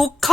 ทุกค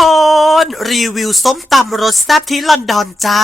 นรีวิวส้มตำรสแซ่บที่ลอนดอนจ้า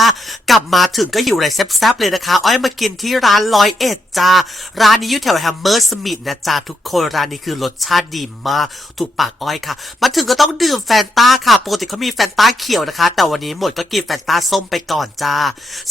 กลับมาถึงก็หิวอะไรแซ่บๆเลยนะคะ อ้อยมากินที่ร้านร้อยเอ็ดจ้าร้านนี้อยู่แถวแฮมเมอร์สมิธนะจ้าทุกคนร้านนี้คือรสชาติดีมากถูกปากอ้อยค่ะ มาถึงก็ต้องดื่มแฟนตาค่ะปกติเขามีแฟนตาเขียวนะคะ แต่วันนี้หมดก็กินแฟนตาส้มไปก่อนจ้า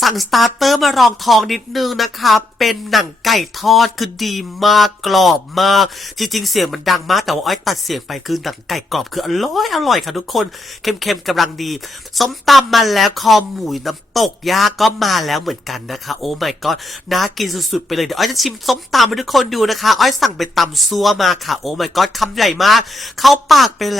สั่งสตาร์เตอร์มารองทองนิดนึงนะคะเป็นหนังไก่ทอดคือดีมากกรอบมาก จริง ๆ เสียงมันดังมาก แต่ว่าอ้อยตัดเสียงไปคือหนังไก่กรอบคืออร่อยอร่อยค่ะทุกคนเค็มๆกำลังดีส้มตำมาแล้วคอหมูน้ำตกย่าก็มาแล้วเหมือนกันนะคะ โอ้ my god น่ากินสุดๆไปเลยเดี๋ยวอ้อยจะชิมส้มตำให้ทุกคนดูนะคะ อ้อยสั่งเป็นตำซัวมาค่ะโอ้ my god คำใหญ่มาก เข้าปากไปแ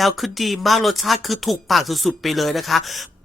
ล้วคือดีมากรสชาติคือถูกปากสุดๆไปเลยนะคะ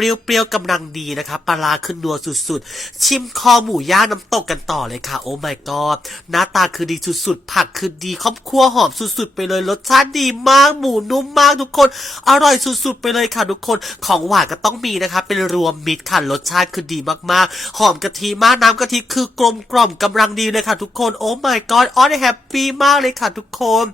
ปรี้ยวๆกำลังดีนะคะปลาขึ้นนัวสุดๆ ชิมคอหมูย่างน้ำตกกันต่อเลยค่ะ โอ้ my god หน้าตาคือดีสุดๆ ผักคือดีครอบครัวหอมสุดๆ ไปเลยรสชาติดีมากหมูนุ่มมากทุกคน อร่อยสุดๆ ไปเลยค่ะทุกคนของหวานก็ต้องมีนะคะเป็นรวมมิตรค่ะรสชาติคือดีมากๆ หอมกะทิมากน้ำกะทิคือกลมกล่อมกำลังดีเลยค่ะทุกคนโอ้ my god อ้อนแฮปปี้มากเลยค่ะทุกคน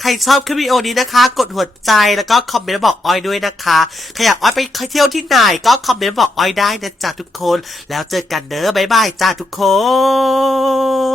ใครชอบคลิปวิดีโอนี้นะคะ กดหัวใจแล้วก็คอมเมนต์บอกออยด้วยนะคะใครอยากออยไปเที่ยวที่ไหนก็คอมเมนต์บอกอ้อยได้นะจ๊ะทุกคน แล้วเจอกันเด้อบ๊ายบายจ้าทุกคน